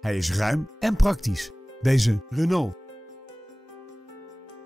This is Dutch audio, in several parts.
Hij is ruim en praktisch. Deze Renault.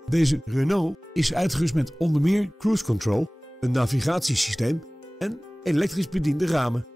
Deze Renault is uitgerust met onder meer cruise control, een navigatiesysteem en elektrisch bediende ramen.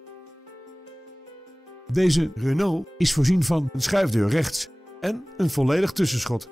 Deze Renault is voorzien van een schuifdeur rechts en een volledig tussenschot.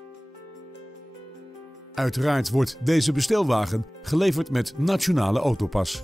Uiteraard wordt deze bestelwagen geleverd met nationale autopas.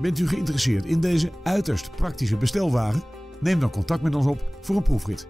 Bent u geïnteresseerd in deze uiterst praktische bestelwagen? Neem dan contact met ons op voor een proefrit.